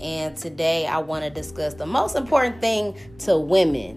And today I want to discuss the most important thing to women,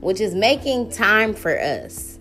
which is making time for us.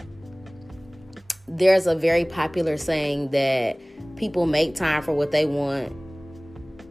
There's a very popular saying that people make time for what they want.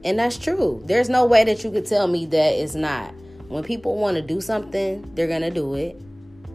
And that's true. There's no way that you could tell me that it's not. When people want to do something, they're going to do it.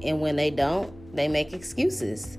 And when they don't, they make excuses.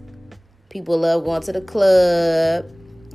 People love going to the club.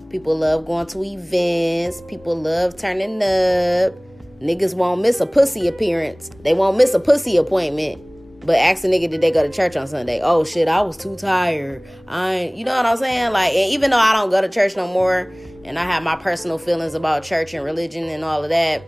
People love going to events. People love turning up. Niggas won't miss a pussy appearance. They won't miss a pussy appointment. But ask a nigga, did they go to church on Sunday? Oh shit, I was too tired. I, you know what I'm saying? Like, even though I don't go to church no more, and I have my personal feelings about church and religion and all of that,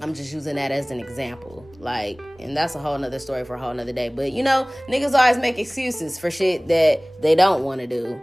I'm just using that as an example. Like, and that's a whole nother story for a whole nother day. But you know, niggas always make excuses for shit that they don't want to do.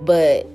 But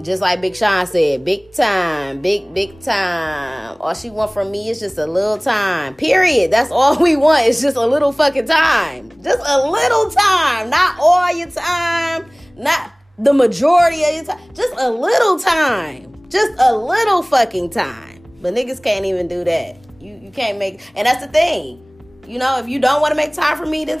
just like Big Sean said, big time, big, big time. All she want from me is just a little time. Period. That's all we want. It's just a little fucking time. Just a little time. Not all your time. Not the majority of your time. Just a little time. Just a little fucking time. But niggas can't even do that. You you can't make and that's the thing. You know, if you don't want to make time for me, then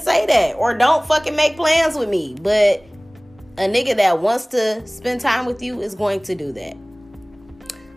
say that. Or don't fucking make plans with me. But a nigga that wants to spend time with you is going to do that.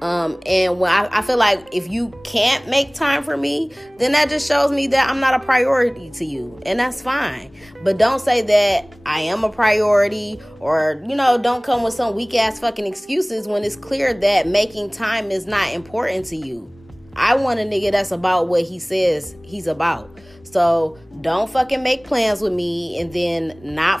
Um, and when I, I, feel like if you can't make time for me, then that just shows me that I'm not a priority to you, and that's fine. But don't say that I am a priority, or you know, don't come with some weak ass fucking excuses when it's clear that making time is not important to you. I want a nigga that's about what he says he's about. So don't fucking make plans with me and then not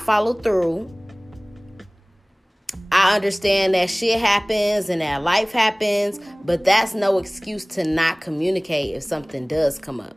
follow through I understand that shit happens and that life happens, but that's no excuse to not communicate if something does come up.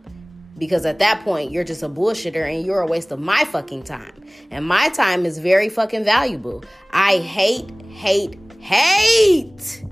Because at that point, you're just a bullshitter and you're a waste of my fucking time. And my time is very fucking valuable. I hate, hate, hate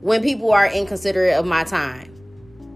when people are inconsiderate of my time.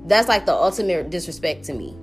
That's like the ultimate disrespect to me.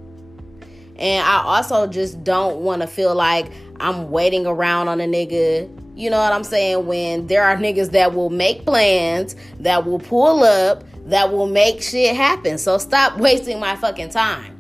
And I also just don't want to feel like I'm waiting around on a nigga you know what I'm saying? When there are niggas that will make plans, that will pull up, that will make shit happen. So stop wasting my fucking time.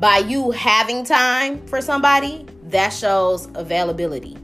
By you having time for somebody, that shows availability.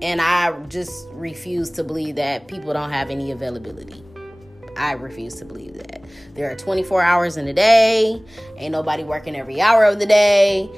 And I just refuse to believe that people don't have any availability. I refuse to believe that. There are 24 hours in a day. Ain't nobody working every hour of the day.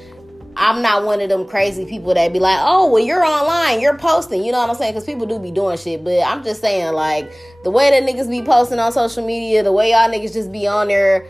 I'm not one of them crazy people that be like, oh, well, you're online, you're posting. You know what I'm saying? Because people do be doing shit. But I'm just saying, like, the way that niggas be posting on social media, the way y'all niggas just be on there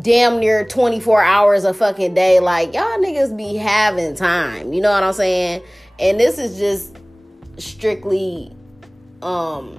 damn near 24 hours a fucking day, like, y'all niggas be having time. You know what I'm saying? And this is just strictly, um,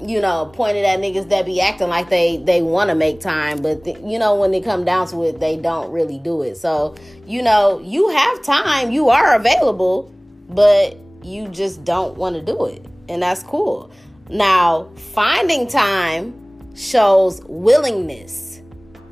you know, pointed at niggas that be acting like they they want to make time, but you know when they come down to it, they don't really do it. So you know, you have time, you are available, but you just don't want to do it, and that's cool. Now, finding time shows willingness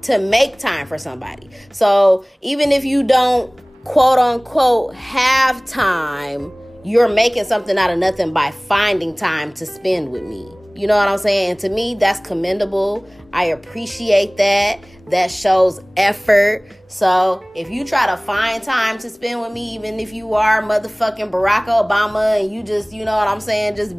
to make time for somebody. So even if you don't quote unquote have time, you're making something out of nothing by finding time to spend with me. You know what I'm saying? And to me, that's commendable. I appreciate that. That shows effort. So if you try to find time to spend with me, even if you are motherfucking Barack Obama and you just, you know what I'm saying, just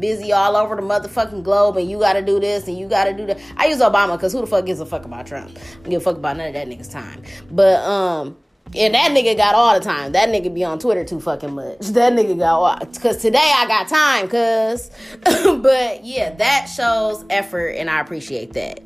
busy all over the motherfucking globe and you gotta do this and you gotta do that. I use Obama because who the fuck gives a fuck about Trump? I give a fuck about none of that nigga's time. But um And that nigga got all the time. That nigga be on Twitter too fucking much. That nigga got all. Cause today I got time, cuz. but yeah, that shows effort and I appreciate that.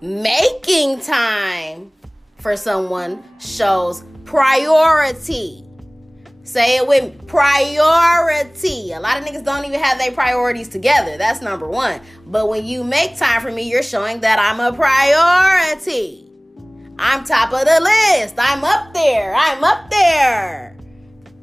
Making time for someone shows priority. Say it with me. Priority. A lot of niggas don't even have their priorities together. That's number one. But when you make time for me, you're showing that I'm a priority. I'm top of the list. I'm up there. I'm up there.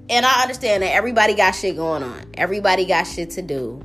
And I understand that everybody got shit going on. Everybody got shit to do.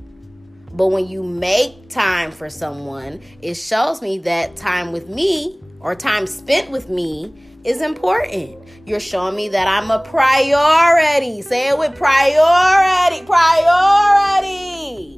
But when you make time for someone, it shows me that time with me or time spent with me is important. You're showing me that I'm a priority. Say it with priority. Priority.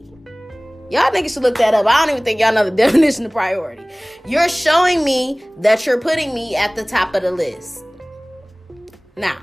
Y'all niggas should look that up. I don't even think y'all know the definition of priority. You're showing me that you're putting me at the top of the list. Now,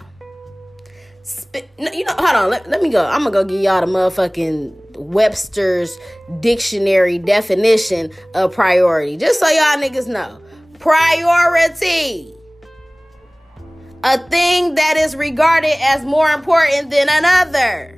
you know, hold on. Let, let me go. I'm gonna go give y'all the motherfucking Webster's dictionary definition of priority, just so y'all niggas know. Priority a thing that is regarded as more important than another.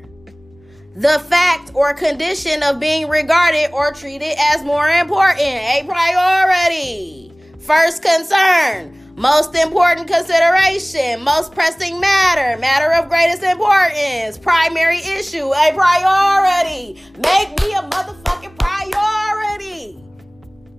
The fact or condition of being regarded or treated as more important, a priority. First concern, most important consideration, most pressing matter, matter of greatest importance, primary issue, a priority. Make me a motherfucking priority.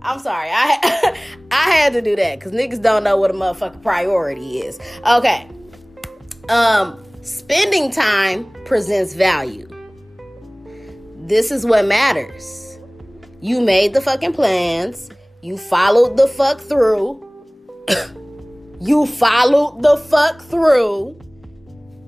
I'm sorry. I I had to do that because niggas don't know what a motherfucking priority is. Okay. Um, spending time presents value. This is what matters. You made the fucking plans. You followed the fuck through. you followed the fuck through.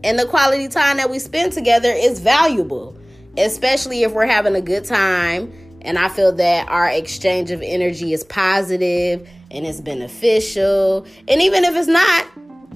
And the quality time that we spend together is valuable, especially if we're having a good time and I feel that our exchange of energy is positive and it's beneficial. And even if it's not,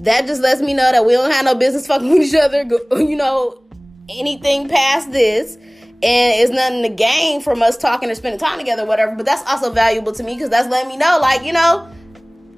that just lets me know that we don't have no business fucking with each other, you know, anything past this. And it's nothing to gain from us talking or spending time together, whatever. But that's also valuable to me because that's letting me know, like, you know,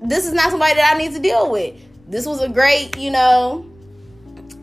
this is not somebody that I need to deal with. This was a great, you know,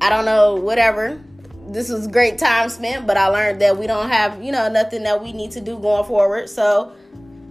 I don't know, whatever this was great time spent, but I learned that we don't have, you know, nothing that we need to do going forward. So,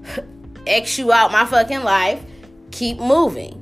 X you out my fucking life. Keep moving.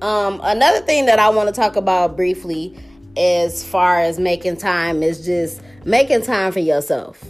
Um, another thing that I want to talk about briefly as far as making time is just making time for yourself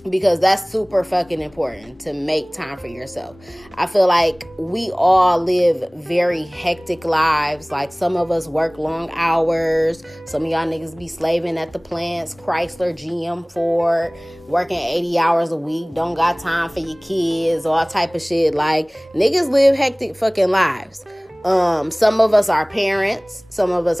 because that's super fucking important to make time for yourself. I feel like we all live very hectic lives. Like some of us work long hours. Some of y'all niggas be slaving at the plants, Chrysler, GM, Ford, working 80 hours a week, don't got time for your kids, all type of shit. Like niggas live hectic fucking lives. Um, some of us are parents, some of us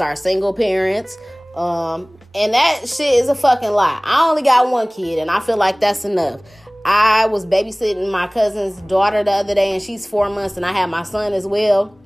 are single parents. Um, and that shit is a fucking lie. I only got one kid, and I feel like that's enough. I was babysitting my cousin's daughter the other day, and she's four months, and I had my son as well.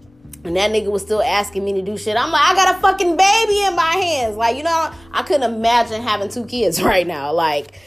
And that nigga was still asking me to do shit. I'm like, I got a fucking baby in my hands. Like, you know, I couldn't imagine having two kids right now. Like,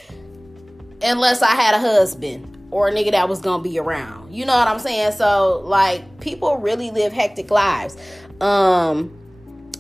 unless I had a husband or a nigga that was gonna be around. You know what I'm saying? So, like, people really live hectic lives. Um,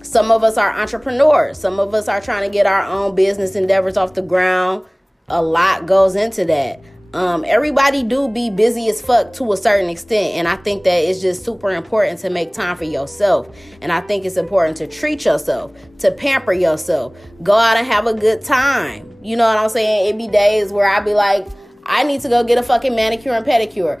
some of us are entrepreneurs. Some of us are trying to get our own business endeavors off the ground. A lot goes into that. Um, everybody do be busy as fuck to a certain extent, and I think that it's just super important to make time for yourself. And I think it's important to treat yourself, to pamper yourself, go out and have a good time. You know what I'm saying? It be days where I be like, I need to go get a fucking manicure and pedicure.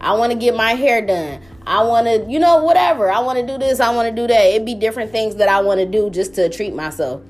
I want to get my hair done. I want to, you know, whatever. I want to do this. I want to do that. It'd be different things that I want to do just to treat myself.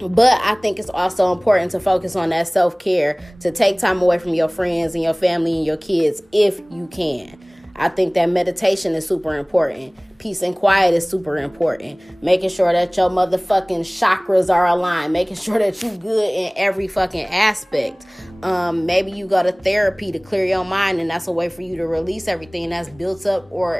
But I think it's also important to focus on that self care, to take time away from your friends and your family and your kids if you can. I think that meditation is super important. Peace and quiet is super important. Making sure that your motherfucking chakras are aligned. Making sure that you good in every fucking aspect. Um, maybe you go to therapy to clear your mind, and that's a way for you to release everything that's built up or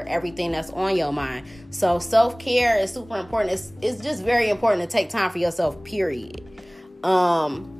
everything that's on your mind. So self care is super important. It's it's just very important to take time for yourself. Period. Um,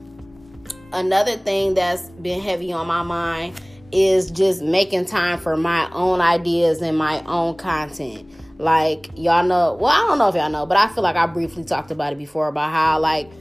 another thing that's been heavy on my mind is just making time for my own ideas and my own content. Like y'all know, well, I don't know if y'all know, but I feel like I briefly talked about it before about how like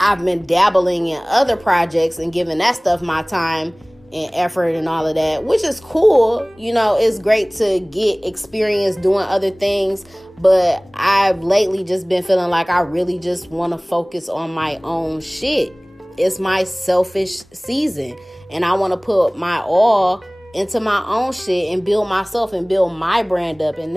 I've been dabbling in other projects and giving that stuff my time and effort and all of that, which is cool. You know, it's great to get experience doing other things, but I've lately just been feeling like I really just want to focus on my own shit. It's my selfish season, and I want to put my all into my own shit and build myself and build my brand up, and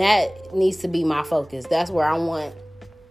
that needs to be my focus. That's where I want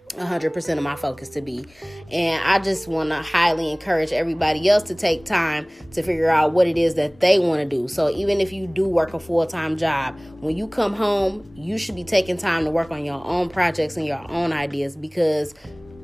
100% of my focus to be. And I just want to highly encourage everybody else to take time to figure out what it is that they want to do. So even if you do work a full-time job, when you come home, you should be taking time to work on your own projects and your own ideas because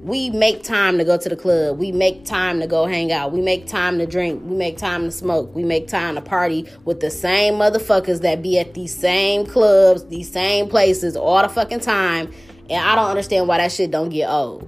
we make time to go to the club. We make time to go hang out. We make time to drink. We make time to smoke. We make time to party with the same motherfuckers that be at these same clubs, these same places all the fucking time and I don't understand why that shit don't get old.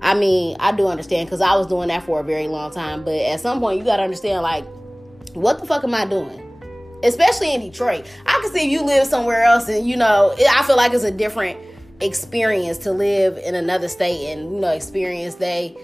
I mean, I do understand because I was doing that for a very long time. But at some point, you got to understand, like, what the fuck am I doing? Especially in Detroit. I can see if you live somewhere else and, you know, I feel like it's a different experience to live in another state and, you know, experience they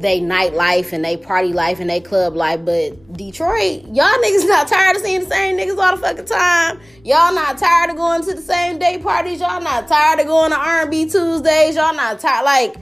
they nightlife and they party life and they club life. But Detroit, y'all niggas not tired of seeing the same niggas all the fucking time. Y'all not tired of going to the same day parties. Y'all not tired of going to R&B Tuesdays. Y'all not tired. Like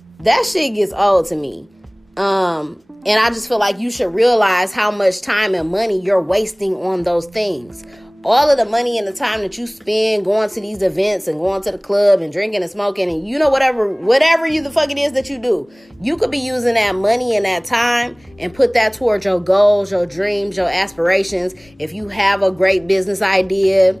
that shit gets old to me. Um, and I just feel like you should realize how much time and money you're wasting on those things all of the money and the time that you spend going to these events and going to the club and drinking and smoking and you know whatever whatever you the fuck it is that you do you could be using that money and that time and put that towards your goals your dreams your aspirations. If you have a great business idea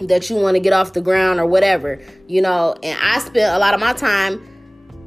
that you want to get off the ground or whatever you know and i spent a lot of my time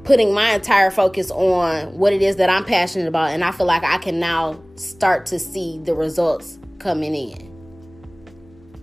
putting my entire focus on what it is that i'm passionate about and i feel like i can now start to see the results coming in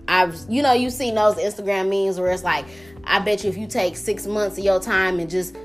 I've you know you've seen those Instagram memes where it's like, I bet you if you take six months of your time and just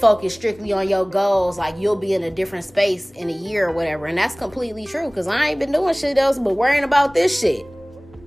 focus strictly on your goals, like you'll be in a different space in a year or whatever. And that's completely true because I ain't been doing shit else but worrying about this shit.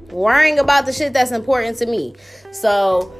Worrying about the shit that's important to me. So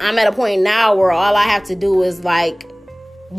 I'm at a point now where all I have to do is like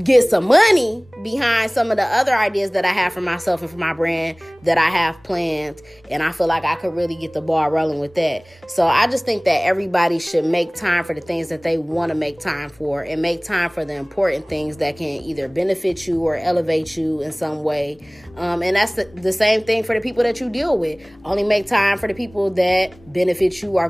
get some money behind some of the other ideas that I have for myself and for my brand that I have planned. And I feel like I could really get the ball rolling with that. So I just think that everybody should make time for the things that they want to make time for and make time for the important things that can either benefit you or elevate you in some way. Um, and that's the, the same thing for the people that you deal with. Only make time for the people that benefit you, are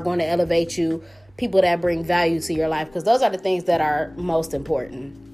going to elevate you, people that bring value to your life, because those are the things that are most important.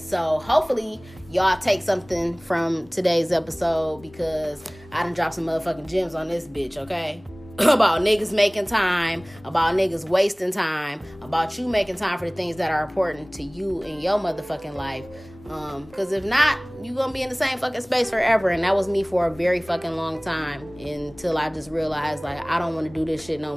So hopefully y'all take something from today's episode because I done dropped some motherfucking gems on this bitch, okay? about niggas making time, about niggas wasting time, about you making time for the things that are important to you in your motherfucking life. Um, cause if not, you gonna be in the same fucking space forever. And that was me for a very fucking long time until I just realized like I don't wanna do this shit no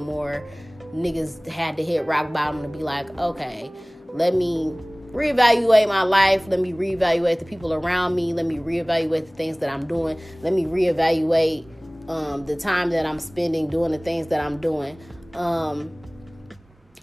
more. Niggas had to hit rock bottom to be like, okay, let me reevaluate my life. Let me reevaluate the people around me. Let me reevaluate the things that I'm doing. Let me reevaluate um, the time that I'm spending doing the things that I'm doing. Um,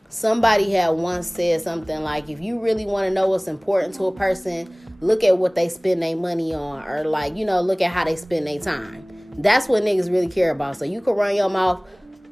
somebody had once said something like, if you really want to know what's important to a person, look at what they spend their money on, or like, you know, look at how they spend their time. That's what niggas really care about. So you can run your mouth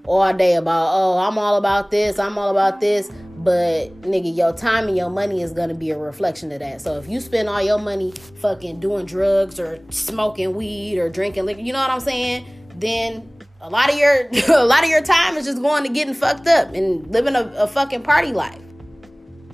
all day about, oh, I'm all about this, I'm all about this. But nigga, your time and your money is gonna be a reflection of that. So if you spend all your money fucking doing drugs or smoking weed or drinking liquor, you know what I'm saying? Then a lot of your a lot of your time is just going to getting fucked up and living a, a fucking party life.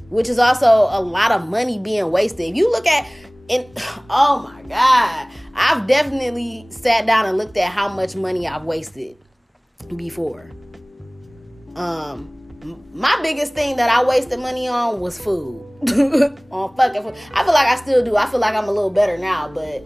Which is also a lot of money being wasted. If you look at and oh my god, I've definitely sat down and looked at how much money I've wasted before. Um my biggest thing that I wasted money on was food. on fucking food. I feel like I still do. I feel like I'm a little better now, but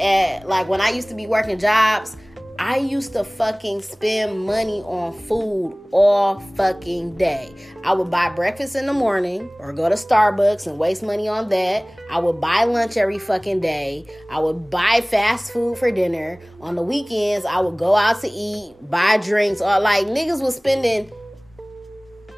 at like when I used to be working jobs, I used to fucking spend money on food all fucking day. I would buy breakfast in the morning or go to Starbucks and waste money on that. I would buy lunch every fucking day. I would buy fast food for dinner. On the weekends, I would go out to eat, buy drinks, or like niggas was spending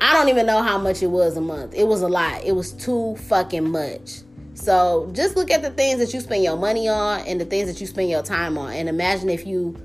I don't even know how much it was a month. It was a lot. It was too fucking much. So just look at the things that you spend your money on and the things that you spend your time on. And imagine if you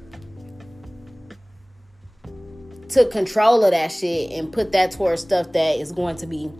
took control of that shit and put that towards stuff that is going to be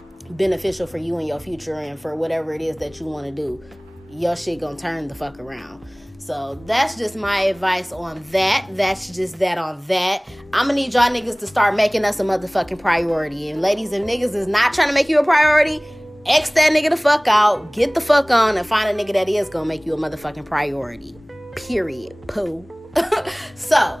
beneficial for you in your future and for whatever it is that you want to do. Your shit gonna turn the fuck around. So that's just my advice on that. That's just that on that. I'm gonna need y'all niggas to start making us a motherfucking priority. And ladies and niggas is not trying to make you a priority. X that nigga the fuck out. Get the fuck on and find a nigga that is gonna make you a motherfucking priority. Period. Pooh. so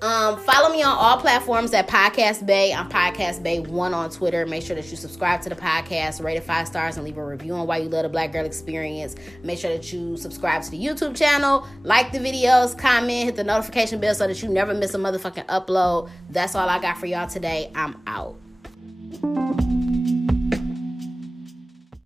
um, follow me on all platforms at Podcast Bay. I'm Podcast Bay One on Twitter. Make sure that you subscribe to the podcast, rate it five stars, and leave a review on why you love the Black Girl Experience. Make sure that you subscribe to the YouTube channel, like the videos, comment, hit the notification bell so that you never miss a motherfucking upload. That's all I got for y'all today. I'm out.